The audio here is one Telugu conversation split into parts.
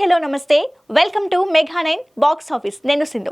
హలో నమస్తే. Welcome to mega nine box office నేను సింధు.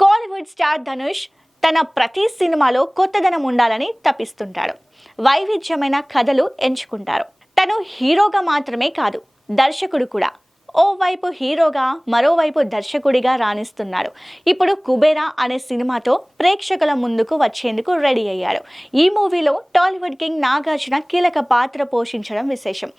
కోలీవుడ్ స్టార్ ధనుష్ తన ప్రతి సినిమాలో కొత్తదనం ఉండాలని తప్పిస్తుంటాడు వైవిధ్యమైన కథలు ఎంచుకుంటారు. తను హీరోగా మాత్రమే కాదు దర్శకుడు కూడా. ఓవైపు హీరోగా మరోవైపు దర్శకుడిగా రాణిస్తున్నారు. ఇప్పుడు కుబేరా అనే సినిమాతో ప్రేక్షకుల ముందుకు వచ్చేందుకు రెడీ అయ్యాడు ఈ మూవీలో టాలీవుడ్ కింగ్ నాగార్జున కీలక పాత్ర పోషించడం విశేషం.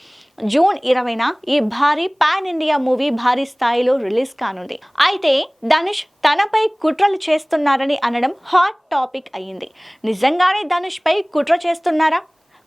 జూన్ ఇరవైన ఈ భారీ పాన్ ఇండియా మూవీ భారీ స్థాయిలో రిలీజ్ కానుంది. అయితే ధనుష్ తనపై కుట్రలు చేస్తున్నారని అనడం హాట్ టాపిక్ అయ్యింది. నిజంగానే ధనుష్ పై కుట్ర చేస్తున్నారా?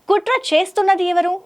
కుట్ర చేస్తున్నది ఎవరు?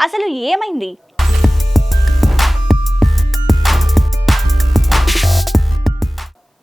అసలు ఏమైంది?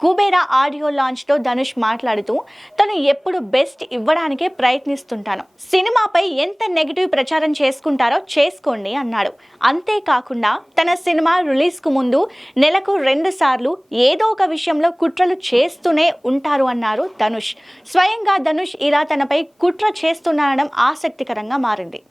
కుబేరా ఆడియో లాంచ్లో ధనుష్ మాట్లాడుతూ తను ఎప్పుడు బెస్ట్ ఇవ్వడానికే ప్రయత్నిస్తుంటాను. సినిమాపై ఎంత నెగిటివ్ ప్రచారం చేసుకుంటారో చేసుకోండి అన్నాడు. అంతేకాకుండా తన సినిమా రిలీజ్కు ముందు నెలకు రెండు సార్లు ఏదో ఒక విషయంలో కుట్రలు చేస్తూనే ఉంటారు అన్నారు ధనుష్. స్వయంగా ధనుష్ ఇలా తనపై కుట్ర చేస్తున్నారడం ఆసక్తికరంగా మారింది.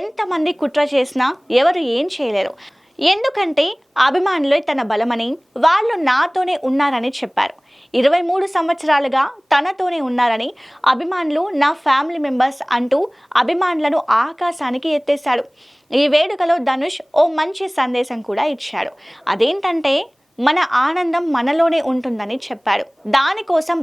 ఎంతమంది కుట్ర చేసినా ఎవరు ఏం చేయలేరు. ఎందుకంటే అభిమానులే తన బలమని వాళ్ళు నాతోనే ఉన్నారని చెప్పారు. ఇరవై మూడు సంవత్సరాలుగా తనతోనే ఉన్నారని అభిమానులు నా ఫ్యామిలీ మెంబర్స్ అంటూ అభిమానులను ఆకాశానికి ఎత్తేశాడు ఈ వేడుకలో ధనుష్ ఓ మంచి సందేశం కూడా ఇచ్చాడు. అదేంటంటే మన ఆనందం మనలోనే ఉంటుందని చెప్పాడు. దానికోసం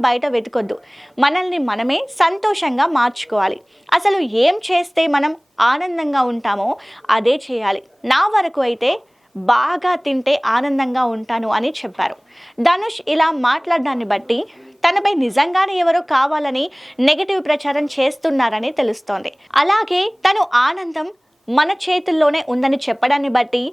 బయట వెతుకొద్దు. మనల్ని మనమే సంతోషంగా మార్చుకోవాలి. అసలు ఏం చేస్తే మనం ఆనందంగా ఉంటామో అదే చేయాలి. నా వరకు అయితే బాగా తింటే ఆనందంగా ఉంటాను అని చెప్పారు. ధనుష్ ఇలా మాట్లాడడాన్ని బట్టి తనపై నిజంగానే ఎవరో కావాలని నెగటివ్ ప్రచారం చేస్తున్నారని తెలుస్తోంది. అలాగే తను ఆనందం మన చేతుల్లోనే ఉందని చెప్పడాన్ని బట్టి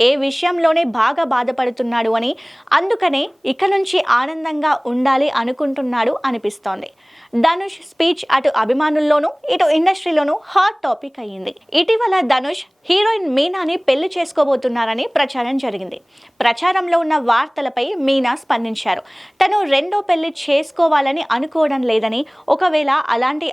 ఏ విషయంలోనే బాగా బాధపడుతున్నాడు అని అందుకనే ఇక నుంచి ఆనందంగా ఉండాలి అనుకుంటున్నాడు అనిపిస్తోంది. ధనుష్ స్పీచ్ అటు అభిమానుల్లోనూ ఇటు ఇండస్ట్రీలోనూ హాట్ టాపిక్ అయ్యింది. ఇటీవల ధనుష్ హీరోయిన్ మీనాని పెళ్ళి చేసుకోబోతున్నారని ప్రచారం జరిగింది. ప్రచారంలో ఉన్న వార్తలపై మీనా స్పందించారు. తను రెండో పెళ్ళి చేసుకోవాలని అనుకోవడం లేదని ఒకవేళ అలాంటి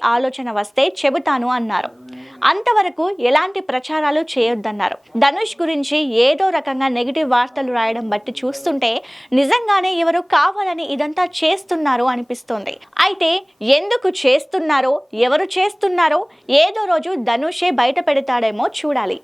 ఆలోచన వస్తే చెబుతాను అన్నారు. అంతవరకు ఎలాంటి ప్రచారాలు చేయొద్దన్నారు. ధనుష్ గురించి ఏదో రకంగా నెగిటివ్ వార్తలు రాయడం బట్టి చూస్తుంటే నిజంగానే ఎవరు కావాలని ఇదంతా చేస్తున్నారు అనిపిస్తోంది. అయితే ఎందుకు చేస్తున్నారో ఎవరు చేస్తున్నారో ఏదో రోజు ధనుషే బయట పెడతాడేమో చూడాలి.